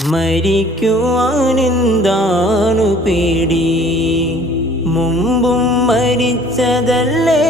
മരിക്കുവാനെന്താണു പേടി? മുമ്പും മരിച്ചതല്ലേ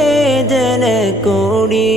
ജനക്കോടി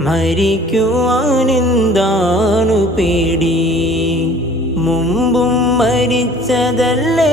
മരിക്കുവാനെന്താണു പേടി? മുമ്പും മരിച്ചതല്ലേ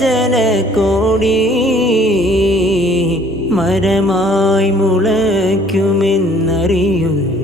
ജനക്കോടി മരമായി മുളയ്ക്കുമെന്നറിയുന്ന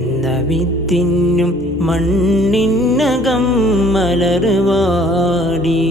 വിത്തിനും മണ്ണിനകം മലർവാടി.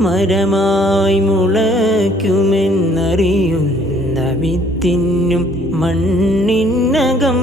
മരമായി മുളയ്ക്കുമെന്നറിയുന്ന വിത്തിന്നും മണ്ണിനകം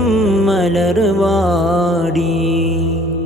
മലർവാടി.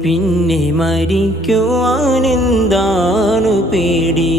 പിന്നെ മരിക്കുവാനെന്താണു പേടി?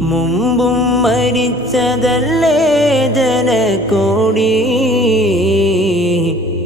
മുമ്പും മരിച്ചതല്ലേ ജനക്കോടി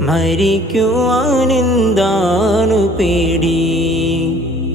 മരിക്കുവാനെന്താണു പേടി?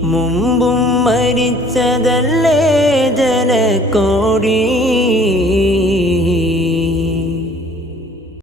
മുമ്പും മരിച്ചതല്ലേ ജനക്കോടി